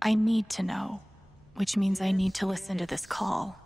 I need to know, which means I need to listen to this call.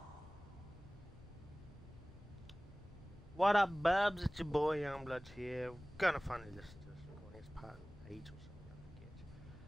What up, Bubs? It's your boy Youngblood here. Gonna finally listen to this recording. It's part 8 or something, I forget.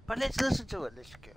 But let's listen to it. Let's go.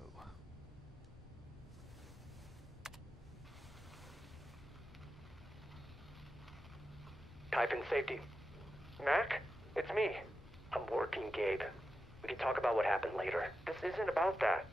Type in safety. Mac? It's me. I'm working, Gabe. We can talk about what happened later. This isn't about that.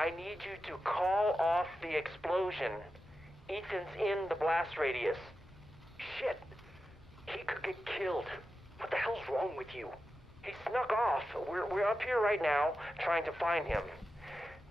I need you to call off the explosion. Ethan's in the blast radius. Shit. He could get killed. What the hell's wrong with you? He snuck off. We're, we're up here right now trying to find him.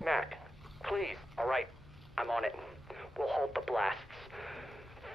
Mac, please. All right. I'm on it. We'll halt the blasts.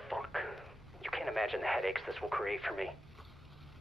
Fuck. You can't imagine the headaches this will create for me.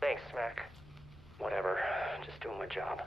Thanks, Mac. Whatever. Just doing my job.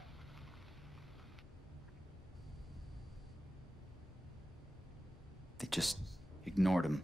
They just ignored him.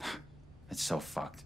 It's so fucked.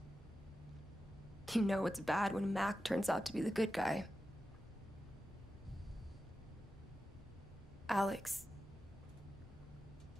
You know it's bad when Mac turns out to be the good guy. Alex.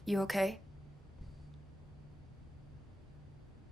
You okay?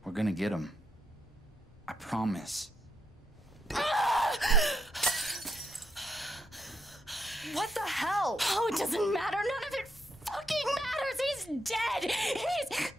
We're gonna get him. I promise. What the hell? Oh, it doesn't matter. None of it fucking dead. He's.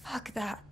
Fuck that.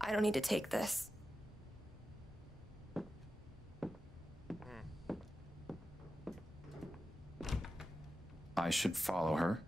I don't need to take this. I should follow her.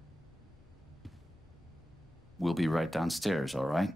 We'll be right downstairs, all?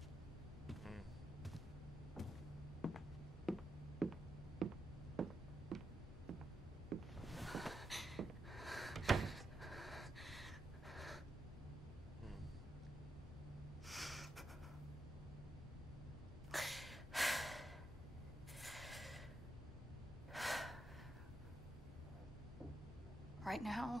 Right now,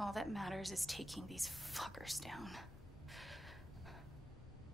all that matters is taking these fuckers down.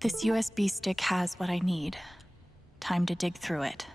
This USB stick has what I need. Time to dig through it.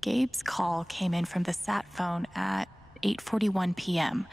Gabe's call came in from the sat phone at 8:41 p.m.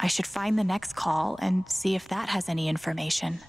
I should find the next call and see if that has any information.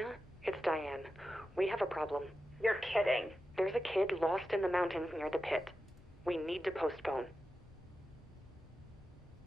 Lena, it's Diane. We have a problem. You're kidding. There's a kid lost in the mountains near the pit. We need to postpone.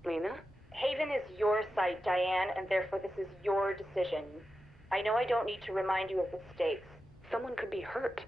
Lena? Haven is your site, Diane, and therefore this is your decision. I know I don't need to remind you of the stakes. Someone could be hurt.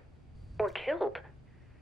Or killed.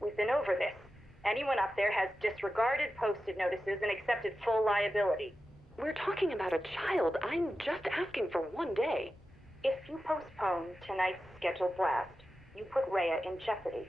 We've been over this. Anyone up there has disregarded posted notices and accepted full liability. We're talking about a child. I'm just asking for one day. If you postpone tonight's scheduled blast, you put Rhea in jeopardy.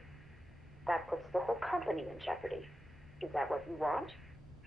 That puts the whole company in jeopardy. Is that what you want?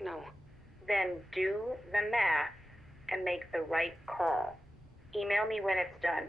No. Then do the math and make the right call. Email me when it's done.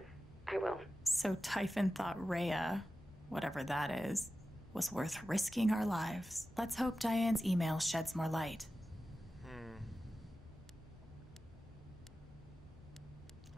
I will. So Typhon thought Rhea, whatever that is, was worth risking our lives. Let's hope Diane's email sheds more light.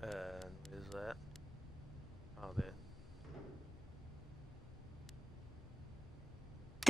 And where's that? Oh, there.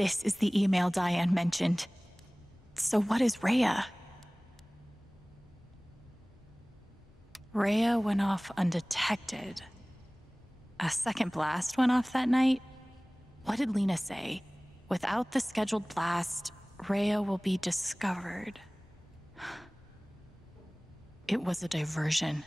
This is the email Diane mentioned. So what is Rhea? Rhea went off undetected. A second blast went off that night? What did Lena say? Without the scheduled blast, Rhea will be discovered. It was a diversion.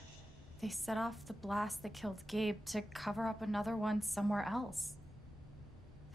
They set off the blast that killed Gabe to cover up another one somewhere else.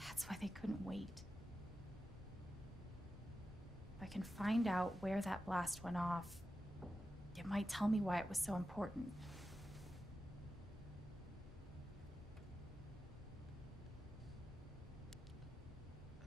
That's why they couldn't wait. If I can find out where that blast went off, it might tell me why it was so important.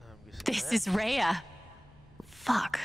Um, this is Rhea. Fuck.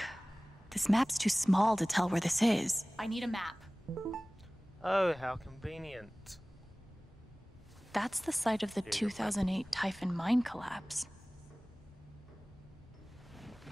This map's too small to tell where this is. I need a map. Oh, how convenient. That's the site of the Here you go, map. 2008 Typhon mine collapse.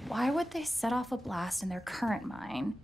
Why would they set off a blast in their current mine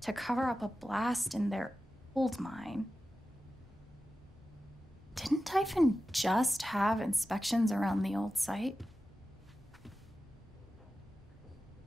to cover up a blast in their old mine? Didn't Typhon just have inspections around the old site?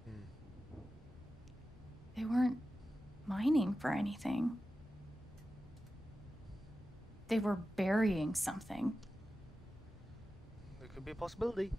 Hmm. They weren't mining for anything. They were burying something. There could be a possibility.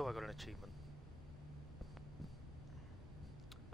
Oh, I got an achievement.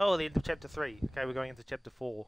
Oh, the end of chapter 3. Okay, we're going into chapter 4.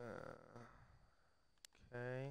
Uh, okay.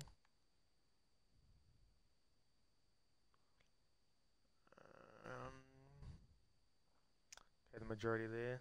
Um, okay, the majority there.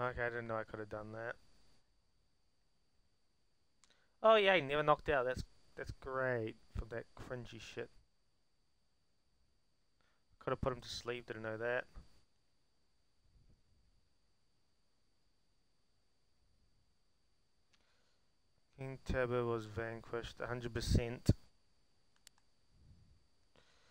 Okay, I didn't know I could have done that. Oh yeah, never knocked out. That's that's great for that cringy shit. Could have put him to sleep. Didn't know that. King Taba was vanquished 100%.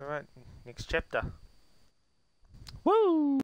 Alright, next chapter. Woo.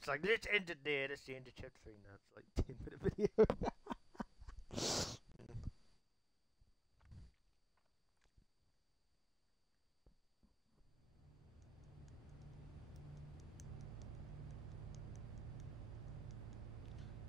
It's like, let's end it there. That's the end of chapter 3 now. It's like 10 minute video.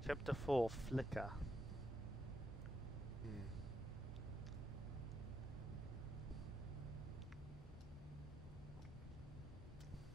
Chapter 4 Flicker. Hmm.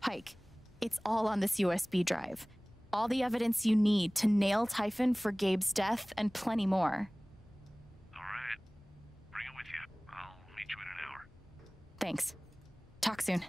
Pike, it's all on this USB drive. All the evidence you need to nail Typhon for Gabe's death and plenty more. All right. Bring it with you. I'll meet you in an hour. Thanks. Talk soon.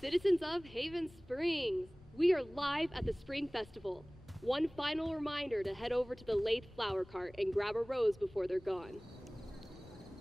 Citizens of Haven Springs, we are live at the Spring Festival. One final reminder to head over to the Lathe Flower Cart and grab a rose before they're gone.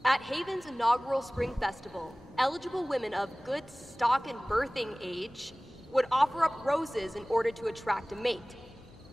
At Haven's inaugural Spring Festival, eligible women of good stock and birthing age would offer up roses in order to attract a mate.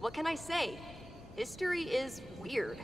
What can I say? History is weird.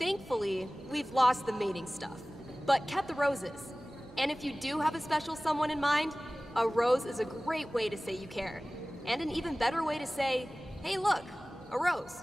Thankfully, we've lost the mating stuff, but kept the roses. And if you do have a special someone in mind, a rose is a great way to say you care. And an even better way to say, hey, look, a rose.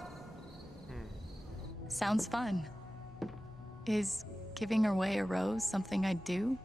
Sounds fun. Is giving away a rose something I'd do?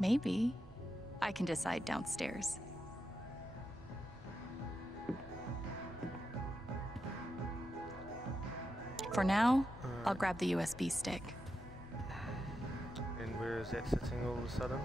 Maybe. I can decide downstairs. For now, I'll grab the USB stick. And where is that sitting all of a sudden?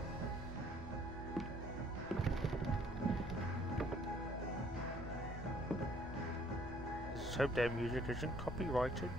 Let's hope that music isn't copyrighted.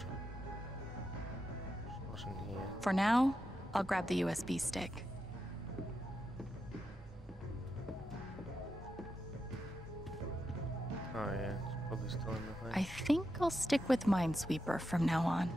It's not in here. For now, I'll grab the USB stick. Oh yeah, it's probably still in I think I'll stick with Minesweeper from now on.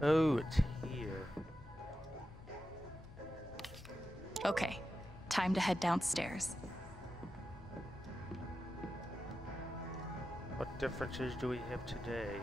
Oh, it's here. Okay, time to head downstairs. What differences do we have today?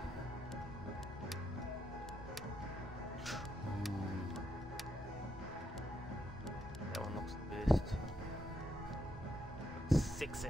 Sexy.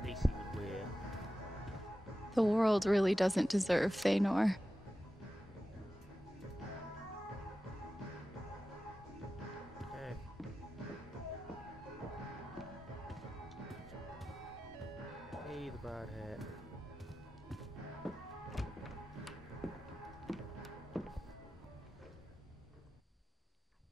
Stacy would wear. The world really doesn't deserve Thanor.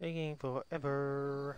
Taking forever.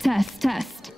Test, test.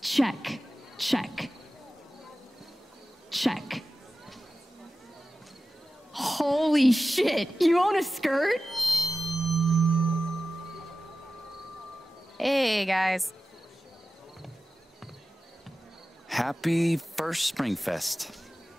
Check, check. Check. Holy shit, you own a skirt? Hey, guys. Happy first Springfest.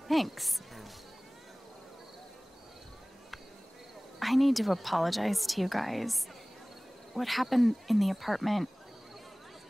Thanks. I need to apologize to you guys. What happened in the apartment,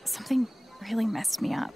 something really messed me up.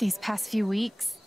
These past few weeks,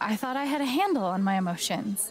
I thought I had a handle on my emotions.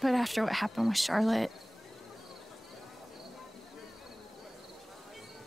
But after what happened with Charlotte,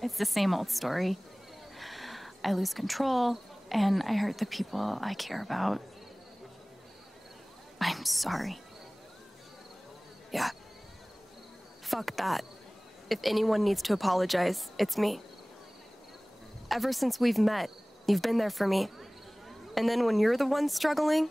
it's the same old story. I lose control, and I hurt the people I care about. I'm sorry. Yeah. Fuck that. If anyone needs to apologize, it's me. Ever since we've met, you've been there for me. And then when you're the one struggling,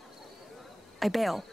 I bail.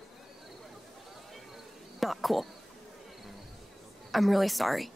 Not cool. I'm really sorry.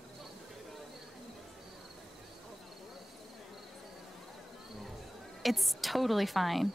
It's totally fine.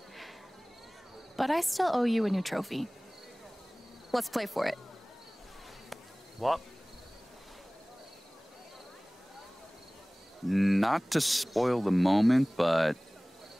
But I still owe you a new trophy. Let's play for it. what? Not to spoil the moment, but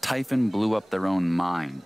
Typhon blew up their own mine.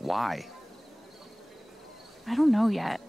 Why? I don't know yet.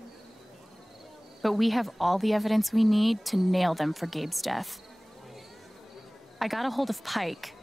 But we have all the evidence we need to nail them for Gabe's death. I got a hold of Pike.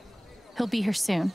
He'll be here soon.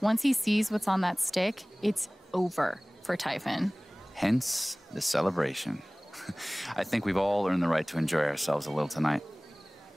Once he sees what's on that stick, it's over for Typhon. Hence the celebration. I think we've all earned the right to enjoy ourselves a little tonight.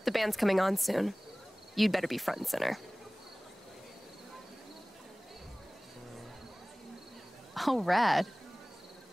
The band's coming on soon. You'd better be front and center. Oh, rad.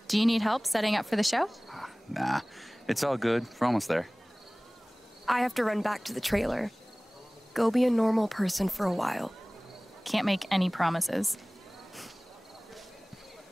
Do you need help setting up for the show? Nah, it's all good. We're almost there. I have to run back to the trailer. Go be a normal person for a while. Can't make any promises.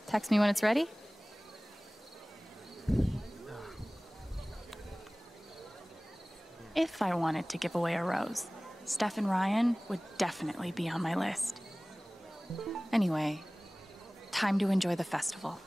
Text me when it's ready. If I wanted to give away a rose, Steph and Ryan would definitely be on my list. Anyway, time to enjoy the festival.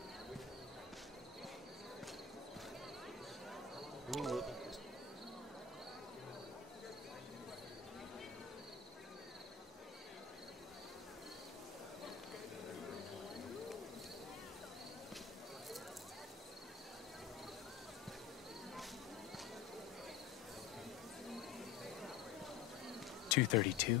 Two thirty-two,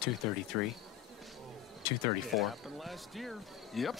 two thirty-three, two thirty-four. happened last year. Yep.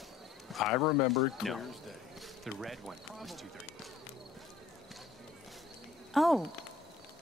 I remember it clear No. The red one was two thirty. Oh,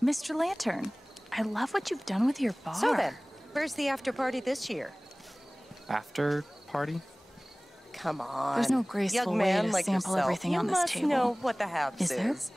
Mr. Lantern, I love what you've done with your bar. So then, where's the after party this year? After party? Come on. There's no graceful Young way to like sample yourself, everything you on this must table. know what the haps Is there? is.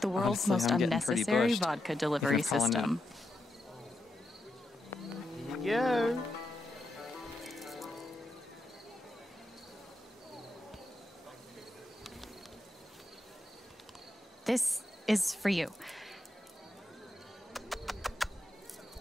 The world's Honestly, most I'm getting pretty unnecessary vodka delivery if Colin- system. Here This is for you.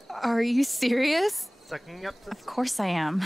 Are you serious? Sucking up the Of course I am.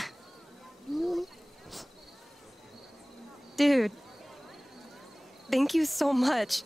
Dude. Thank you so much.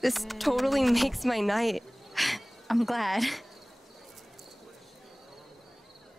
This totally makes my night. I'm glad.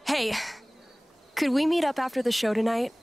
Hey, could we meet up after the show tonight?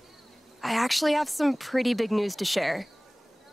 I actually have some pretty big news to share.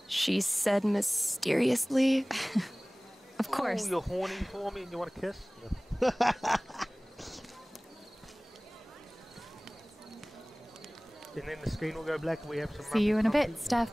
She said mysteriously. Of course. Oh, you're horny for me and you want a kiss? And then the screen will go black and we have some See you in a bit, Steph.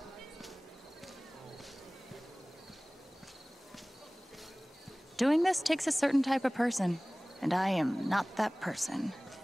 Doing this takes a certain type of person, and I am not that person. coffee.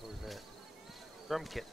What was that? Drum kit.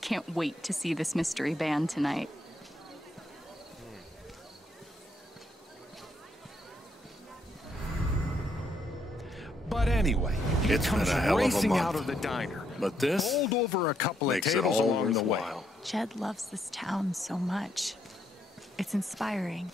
Can't wait to see this mystery band tonight. But anyway, he It's been comes a hell of a racing month. out of the diner. But this Bowled over a couple of makes it tables all along the way. worthwhile. Jed loves this town so much. It's inspiring.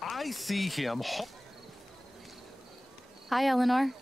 I see him. Hi, Eleanor.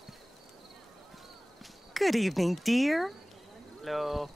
Good evening, dear. Hello.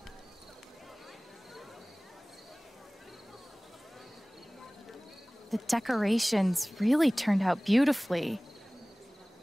The decorations really turned out beautifully.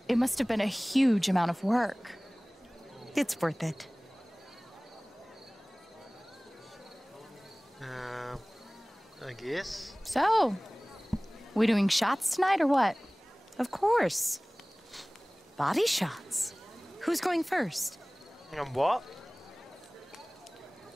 It must have been a huge amount of work. It's worth it. Um, I guess. So, we doing shots tonight or what? Of course. Body shots. Who's going first? And what?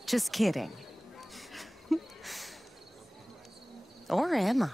Just kidding. or am I? Ugh.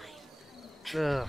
Yeah,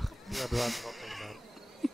but I'm not thinking about it.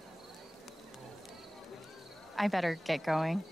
I better get going.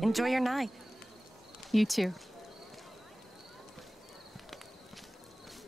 Enjoy your night. You too.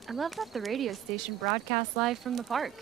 I love that the radio station broadcasts live from the park.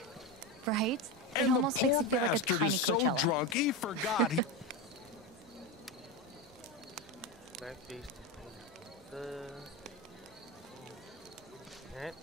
Right? and it the almost poor makes it feel like a bastard tiny is so Coachella. drunk he forgot. He- Black beast. Uh, cat.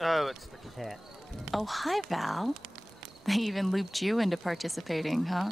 Oh, it's the cat. Oh, hi, Val. They even looped you into participating, huh?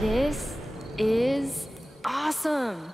This is awesome.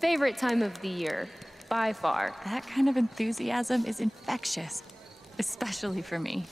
Favorite time of the year, by far. That kind of enthusiasm is infectious, especially for me.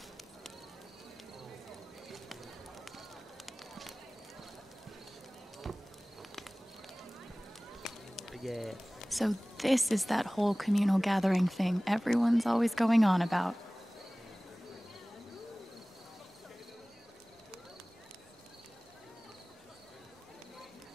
So, this is that whole communal gathering thing everyone's always going on about.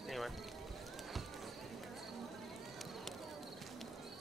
Anyway.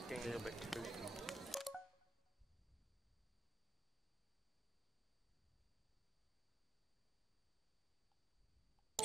Getting a little bit spooky.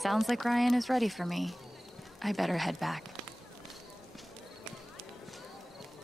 Sounds like Ryan is ready for me. I better head back.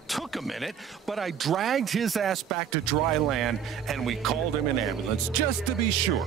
Took a minute, but I dragged his ass back to dry land and we called him an ambulance just to be sure.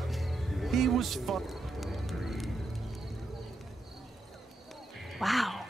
He was fun. Wow.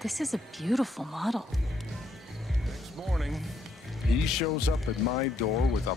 This is a beautiful model. Next morning, he shows up at my door with a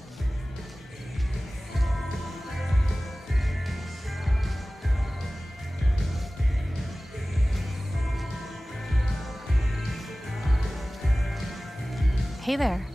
Hey there.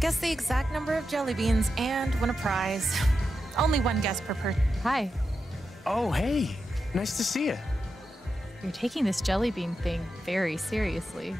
Guess the exact number of jelly beans and win a prize. Only one guess per person. Hi. Oh, hey. Nice to see you. You're taking this jelly bean thing very seriously.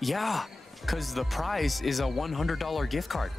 Yeah, because the prize is a $100 gift card.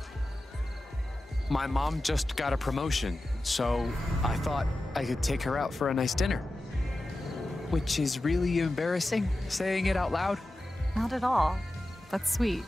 My mom just got a promotion, so I thought I could take her out for a nice dinner. Which is really embarrassing, saying it out loud. Not at all. That's sweet.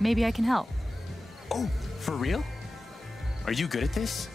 Maybe I can help. Oh, for real? Are you good at this?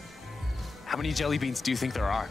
How many jelly beans do you think there are?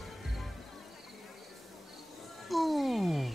Ooh.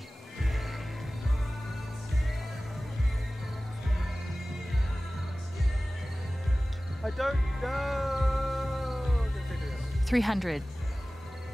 I don't know. Let's figure it out. 300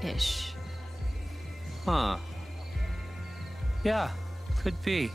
ish. Huh. Yeah, could be.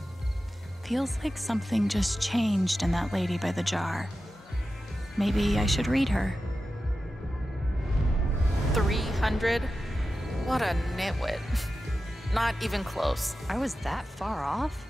Feels like something just changed in that lady by the jar. Maybe I should read her. 300? What a nitwit. Not even close. I was that far off?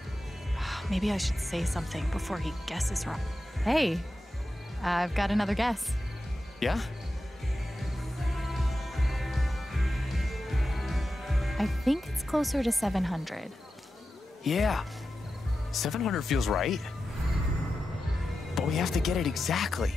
Maybe I should say something before he guesses wrong. Hey, I've got another guess. Yeah? I think it's closer to 700. Yeah. 700 feels right. but we have to get it exactly.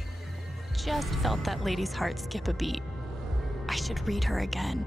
Just felt that lady's heart skip a beat. I should read her again.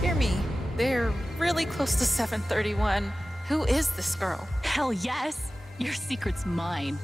Dear me, they're really close to 731. Who is this girl? Hell yes! Your secret's mine.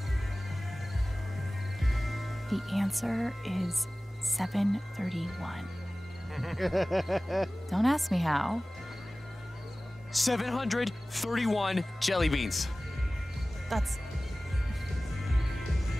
The answer is 731. Don't ask me how. 731 jelly beans. That's.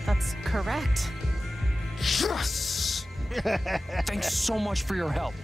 That's correct. Yes! Thanks so much for your help.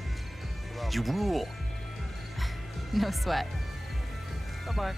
You rule. No sweat. Bye bye.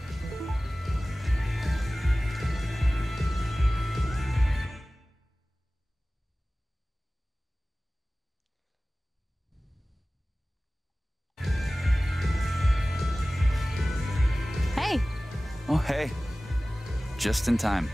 Just in time.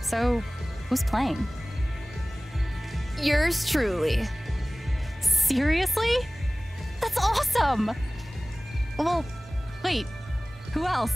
so who's playing? Yours truly. Seriously? That's awesome! Well, wait, who else?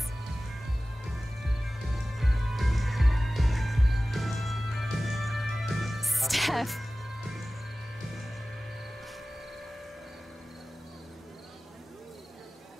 Steph.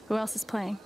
Who else is playing?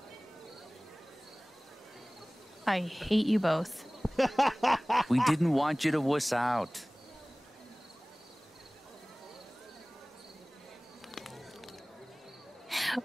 I hate you both. We didn't want you to wuss out.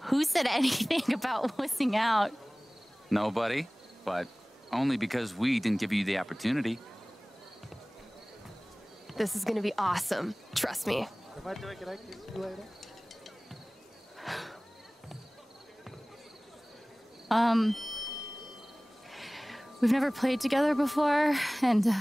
Who said anything about wussing out? Nobody, but only because we didn't give you the opportunity. This is gonna be awesome. Trust me. If I do it, can I kiss you later? Um, we've never played together before, and uh,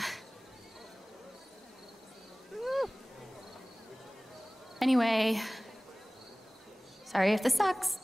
anyway, sorry if this sucks.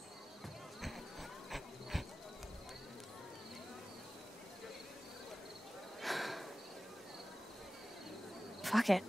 Fuck it.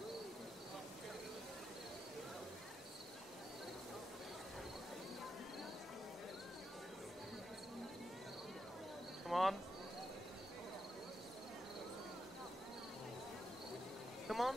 Come on. Come on.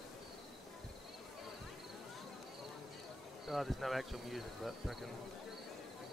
Oh, there's no actual music, but fucking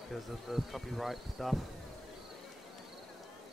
because of the copyright stuff.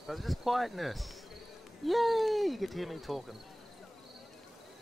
But it's just quietness. Yay! You get to hear me talking.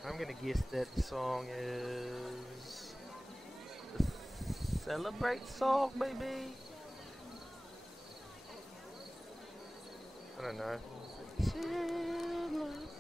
I'm gonna guess that the song is the Celebrate song, maybe. I don't know.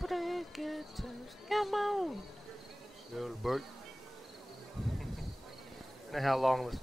Celebrate good times. Come on. Celebrate. I don't know how long this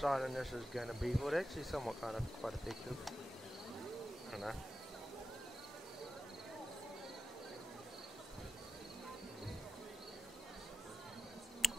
side of this is going to be, but actually somewhat kind of quite effective. I don't know.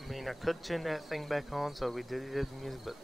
I mean, I could turn that thing back on so we did the music, but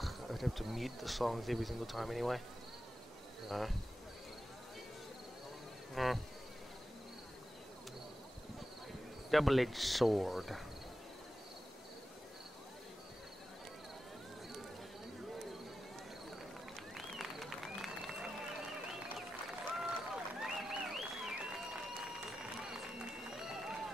I'd have to mute the songs every single time anyway. No. Hmm. Double-edged sword.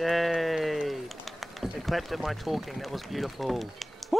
Yay! They clapped at my talking, that was beautiful. Woo!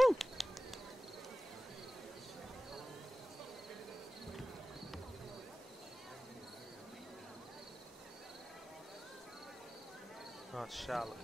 Oh, it's Charlotte.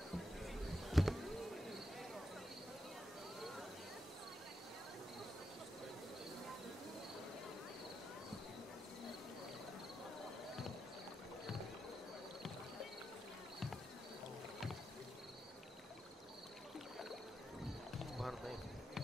Pardon me.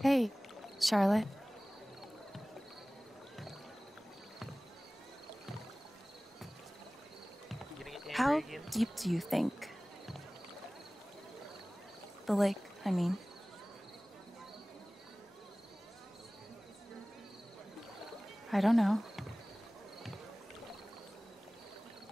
Hey, Charlotte. How deep do you think? The lake, I mean. I don't know.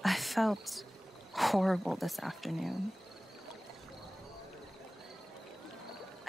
I felt horrible this afternoon.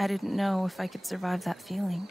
I didn't know if I could survive that feeling.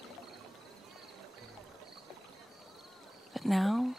But now,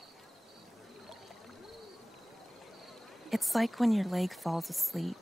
It's like when your leg falls asleep.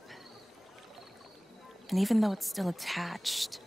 And even though it's still attached,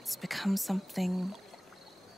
it's become something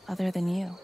other than you.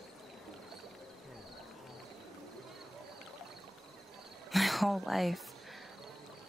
My whole life,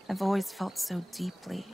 I've always felt so deeply.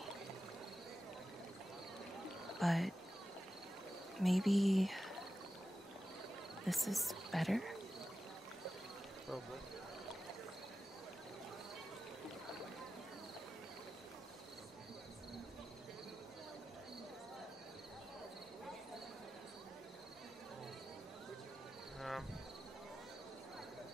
But maybe this is better?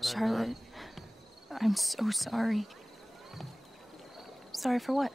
Charlotte, I'm so sorry. Sorry for what?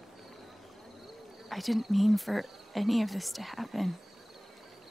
I didn't mean for any of this to happen.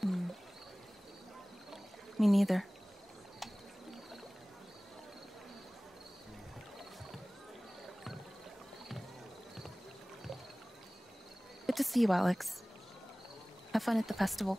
Hmm. Me neither. Good to see you, Alex. Have fun at the festival.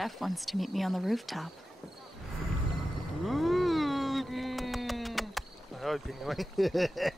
Steph wants to meet me on the rooftop. Ooh, mm. I hope anyway.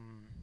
Hmm.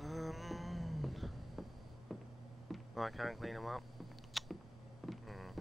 Um, oh, I can't clean them up. Hmm.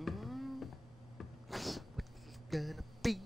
Ooh. What's it gonna be?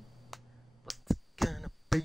What's it gonna be?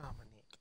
Oh, my neck.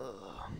Ugh.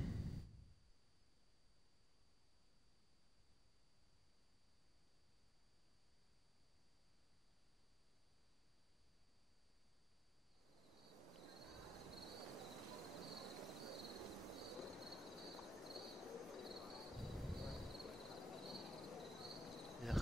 Yeah.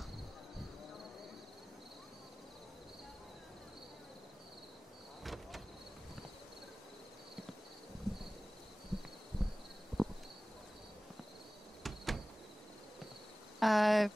Uh,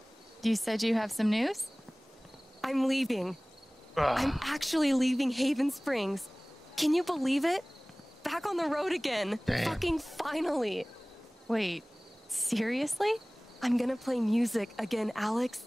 you said you have some news? I'm leaving. I'm actually leaving Haven Springs. Can you believe it? Back on the road again. Damn. Fucking finally. Wait, seriously? I'm gonna play music again, Alex.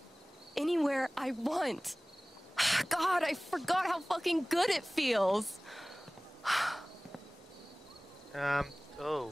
Anywhere I want. God, I forgot how fucking good it feels. Um, oh.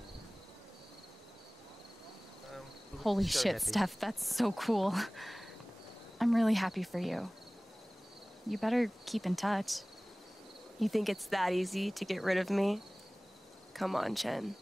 Holy so shit, happy. Steph, that's so cool. I'm really happy for you. You better keep in touch. You think it's that easy to get rid of me? Come on, Chen.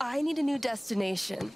I need a new destination.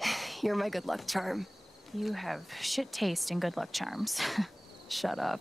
You're my good luck charm. You have shit taste in good luck charms. Shut up.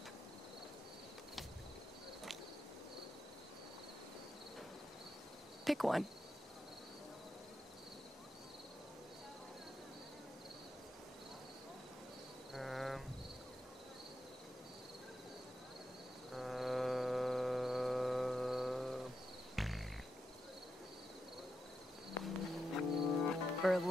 Pick one.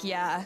Fuck yeah.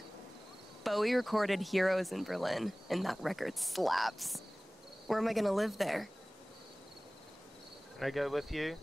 Bowie recorded Heroes in Berlin, and that record slaps. Where am I gonna live there? can I go with you?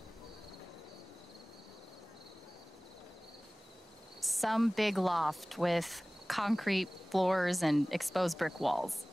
Some big loft with concrete floors and exposed brick walls.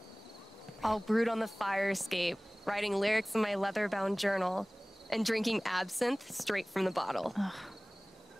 I'll brood on the fire escape, writing lyrics in my leather-bound journal, and drinking absinthe straight from the bottle.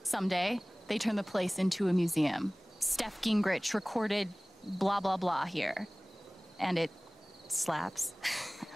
Someday, they turn the place into a museum. Steph Gingrich recorded blah blah blah here. And it slaps.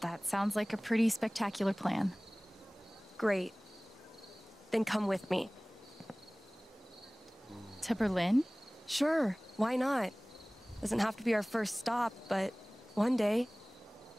that sounds like a pretty spectacular plan. Great. Then come with me. To Berlin? Sure, why not? Doesn't have to be our first stop, but one day.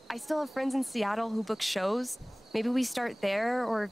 I still have friends in Seattle who book shows. Maybe we start there, or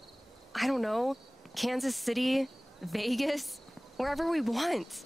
I don't know, Kansas City, Vegas, wherever we want.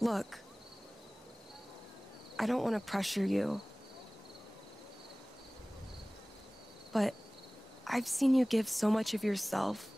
Look, I don't want to pressure you. But I've seen you give so much of yourself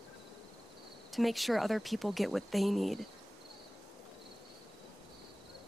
to make sure other people get what they need.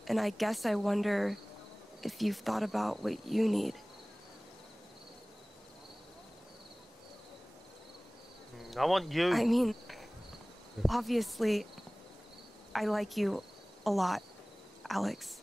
And I guess I wonder if you've thought about what you need. I want you. I mean, obviously, I like you a lot, Alex.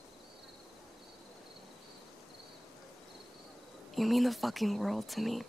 You mean the fucking world to me.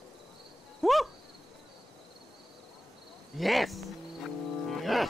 Woo! Yes! Yes!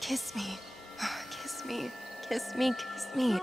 Kiss me. Kiss me. Kiss me. Kiss me.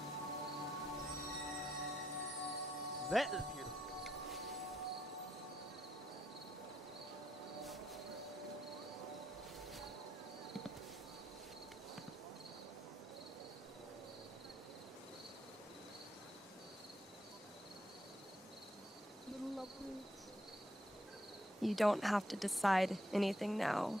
You don't have to decide anything now,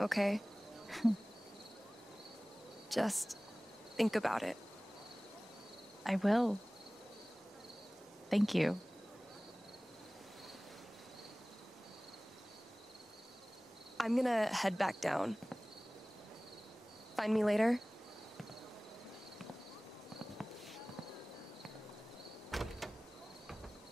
okay? Just think about it. I will. Thank you. I'm gonna head back down. Find me later?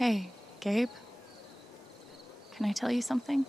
Hey, Gabe. Can I tell you something?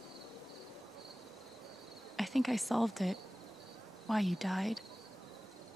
I think I solved it. Why you died.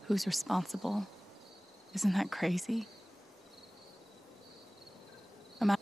Who's responsible. Isn't that crazy? Ima-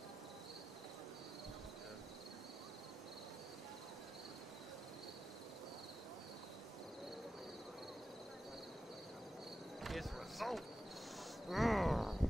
Yes, result. Mm.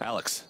Alex.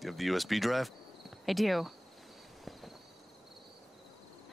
Do you have the USB drive? I do.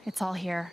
It's all here.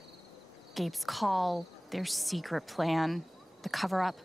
Gabe's call, their secret plan, the cover up.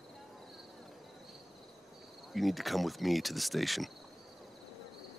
You need to come with me to the station.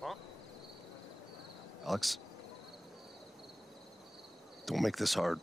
Huh? Alex? Don't make this hard.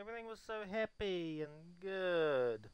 Everything was so happy and good.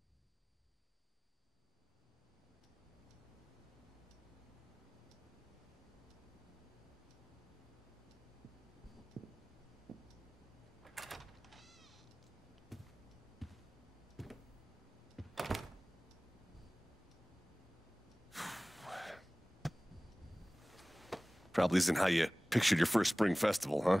Probably isn't how you pictured your first spring festival, huh?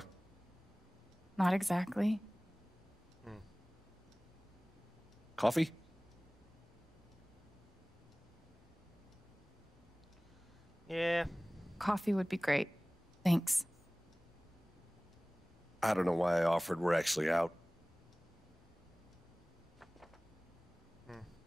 Not exactly. Hmm. Coffee? Yeah. Coffee would be great. Thanks. I don't know why I offered. We're actually out.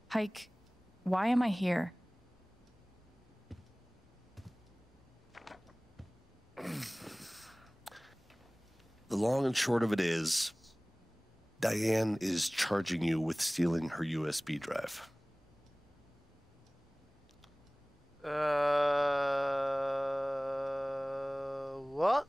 Pike, why am I here? The long and short of it is, Diane is charging you with stealing her USB drive. Uh, what?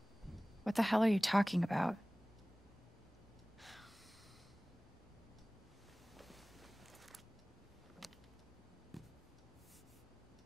What the hell are you talking about?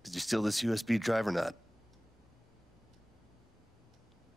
Did you steal this USB drive or not?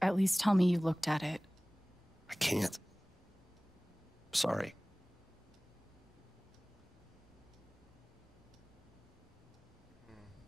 At least tell me you looked at it. I can't. Sorry.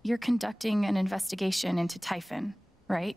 You're conducting an investigation into Typhon, right?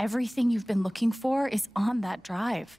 Everything you've been looking for is on that drive.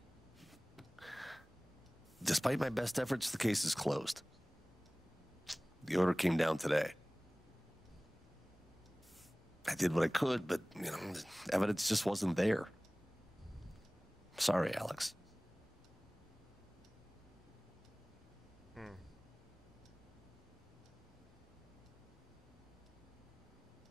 Despite my best efforts, the case is closed. The order came down today. I did what I could, but, you know, evidence just wasn't there. Sorry, Alex.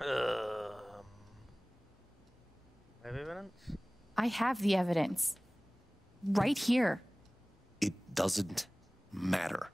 Um, have evidence? I have the evidence. Right here. It doesn't matter.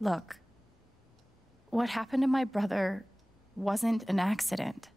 Look, what happened to my brother wasn't an accident.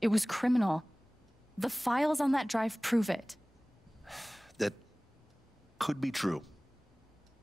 It was criminal. The files on that drive prove it. That could be true.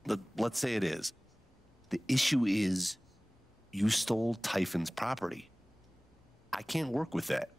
Let- Let's say it is. The issue is you stole Typhon's property. I can't work with that.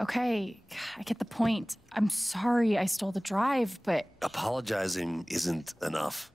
Okay, I get the point. I'm sorry I stole the drive, but Apologizing isn't enough.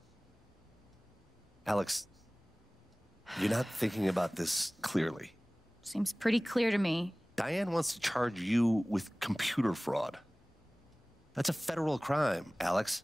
Alex, you're not thinking about this clearly. seems pretty clear to me. Diane wants to charge you with computer fraud. That's a federal crime, Alex.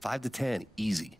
Five to ten, easy.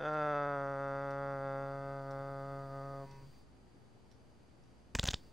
Um,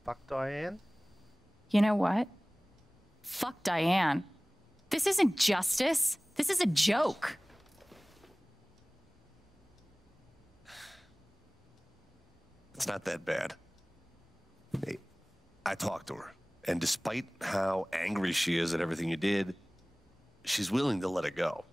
fuck Diane. You know what? Fuck Diane. This isn't justice. This is a joke. It's not that bad. Hey, I talked to her, and despite how angry she is at everything you did, she's willing to let it go.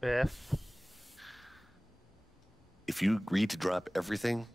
Beth. If you agree to drop everything,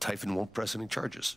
Typhon won't press any charges.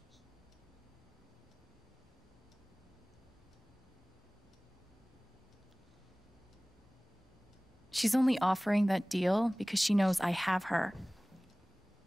She's only offering that deal because she knows I have her.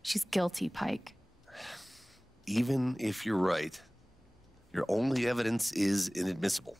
She's guilty, Pike. Even if you're right, your only evidence is inadmissible.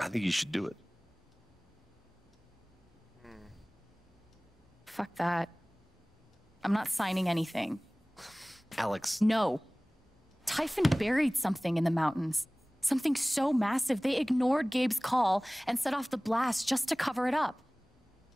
I think you should do it. Hmm. Fuck that. I'm not signing anything. Alex. No. Typhon buried something in the mountains. Something so massive they ignored Gabe's call and set off the blast just to cover it up.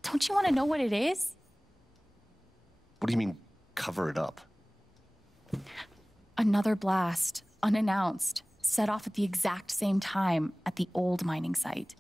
Don't you want to know what it is? What do you mean, cover it up? Another blast, unannounced, set off at the exact same time at the old mining site.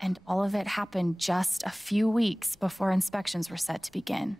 And all of it happened just a few weeks before inspections were set to begin.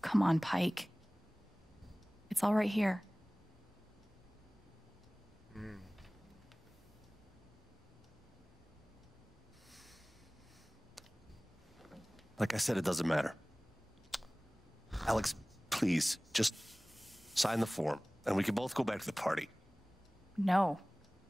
Come on, Pike. It's all right here. Hmm. Like I said, it doesn't matter. Alex, please, just sign the form, and we can both go back to the party. No.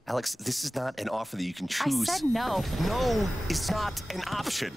Alex, this is not an offer that you can choose. I said no. No, it's not an option.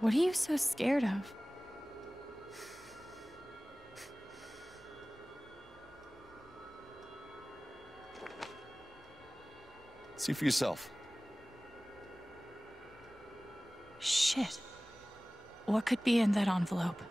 What are you so scared of? See for yourself. Shit. What could be in that envelope?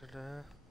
Da-da.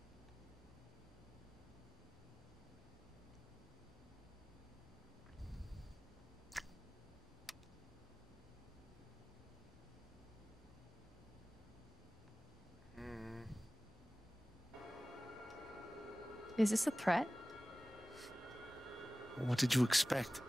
Is this a threat? What did you expect?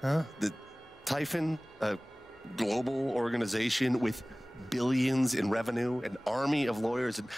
Huh? The Typhon, a global organization with billions in revenue, an army of lawyers, and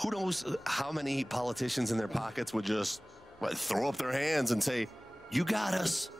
who knows how many politicians in their pockets would just what, throw up their hands and say, You got us.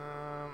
Um,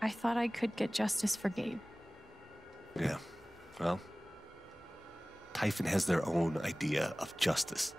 I thought I could get justice for Gabe. Yeah. Well, Typhon has their own idea of justice.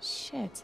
Shit.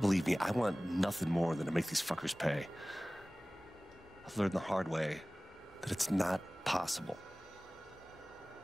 Believe me, I want nothing more than to make these fuckers pay. I've learned the hard way that it's not possible.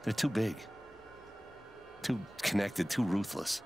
They're too big, too connected, too ruthless.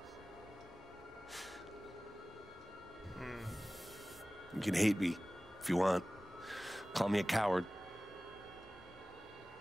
You can hate me if you want. Call me a coward.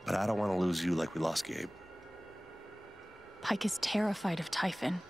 But I don't want to lose you like we lost Gabe. Pike is terrified of Typhon.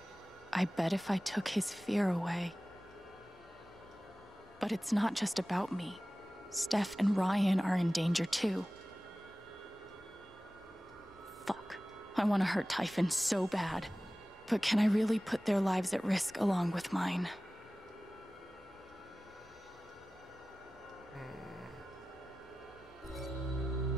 I bet if I took his fear away. But it's not just about me. Steph and Ryan are in danger too. Fuck. I want to hurt Typhon so bad. But can I really put their lives at risk along with mine?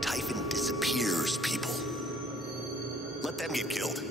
Typhon disappears people. Let them get killed,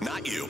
not you.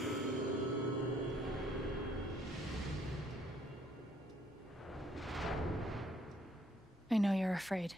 I know you're afraid.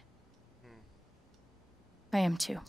I am too.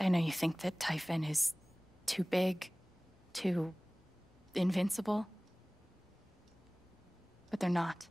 I know you think that Typhon is too big, too invincible. But they're not.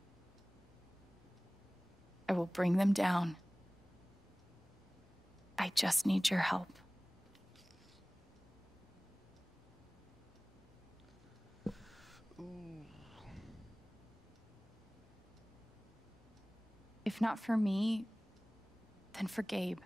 I will bring them down. I just need your help. If not for me, then for Gabe.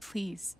Please.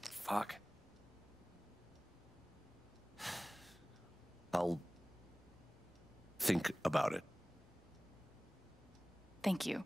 Fuck. I'll think about it. Thank you.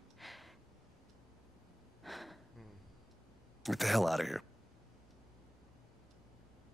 Get the hell out of here.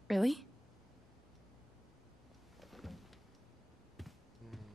Really?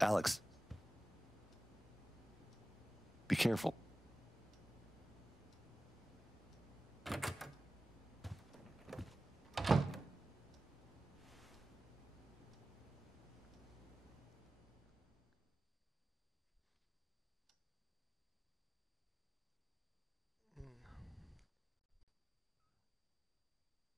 Alex. Be careful.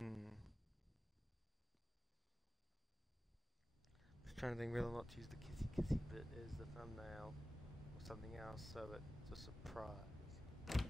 Hmm. Just trying to think whether or not to use the kissy kissy bit as the thumbnail or something else so it's a surprise. Hmm.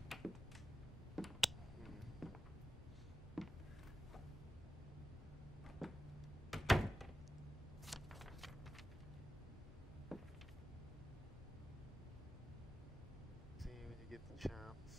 See when you get the chance.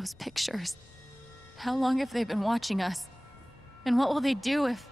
Those pictures. How long have they been watching us? And what will they do if.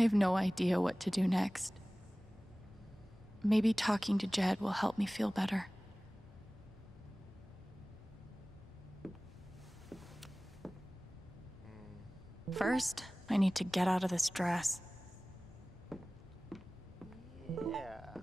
I have no idea what to do next. Maybe talking to Jed will help me feel better. First, I need to get out of this dress. Yeah.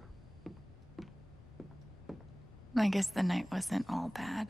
I guess the night wasn't all bad.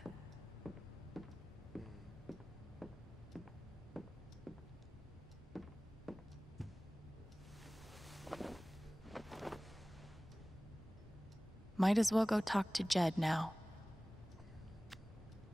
Might as well go talk to Jed now.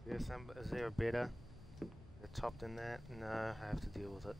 Is there, some, is there a better? The top than that? No, I have to deal with it.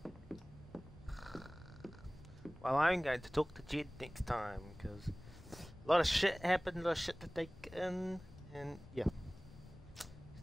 Well, I'm going to talk to Jed next time because a lot of shit happened, a lot of shit to take in, and yeah.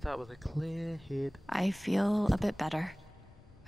Start with a clear head. I feel a bit better.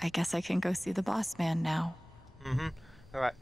I guess I can go see the boss man now. Mm-hmm. All right.